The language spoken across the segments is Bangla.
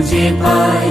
খুঁজে পাই।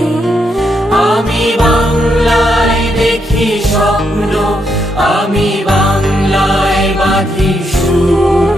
আমি বাংলায় দেখি স্বপ্ন, আমি বাংলায় বাঁধি সুর।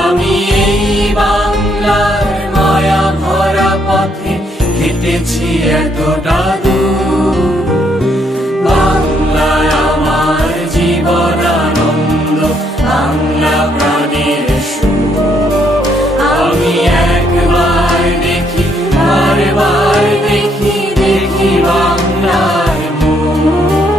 আমি এই বাংলার মায়া ভরা পথে হেঁটেছি এতটা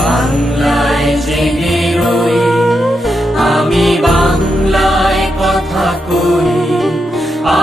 বাংলায় জেগে রই, আমি বাংলায় কথা কই,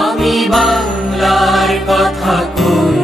আমি বাংলার কথা কই,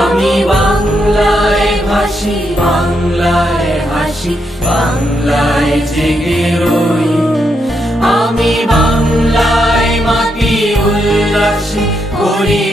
আমি বাংলায় ভাসি বাংলায় হাসি, বাংলায় জেগে রই। আমি বাংলায় মাটি উল্লাসী করি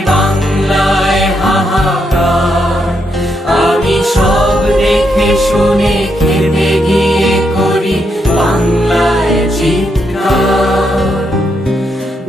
দেখে শুনে খেতে গিয়ে করি বাংলায় চিৎকার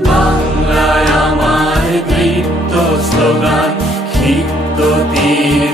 বাংলায় আমার দৃপ্ত স্লোগান, ক্ষিপ্ত তীর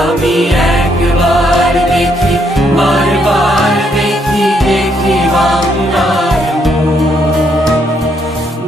আমি একবার দেখি, বারবার দেখি দেখি বাংলার।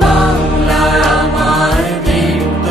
বাংলায় আমার দীপ্ত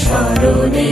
স্মরণে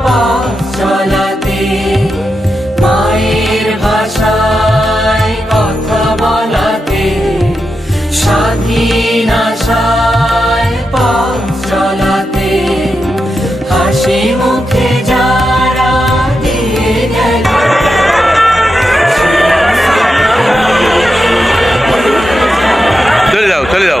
চলে যাও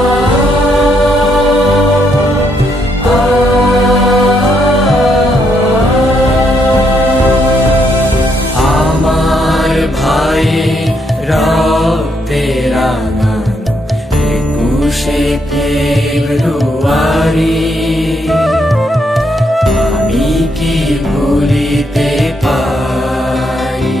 কি ভুলিতে পারি।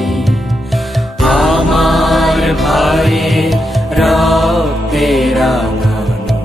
আমার ভাই রক্তে রাঙানো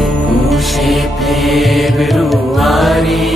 একুশে ফেব্রুয়ারি।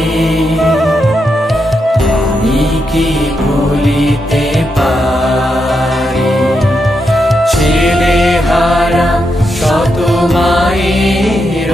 আমি কি ভুলিতে পারি? ছেলে হারা শত মায়ের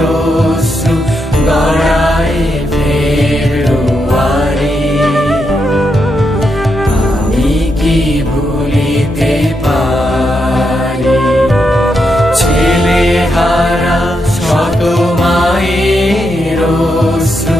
so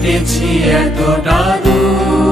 হেঁটেছি এতটা দূর